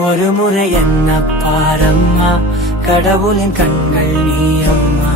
ஒரு முறை என்ன பாரம்மா? கடவுளின் கண்கள் நீயம்மா.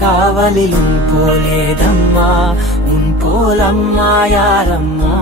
காவலிலும் போலேதம்மா. உன் போலம்மா யாரம்மா?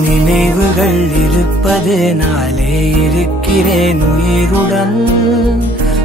நினைவுகள் இருப்பது நாளே இருக்கிறேன் உயிருடன்.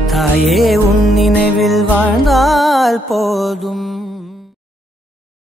தாயே உன் நினைவில் வாழ்ந்தால் போதும்.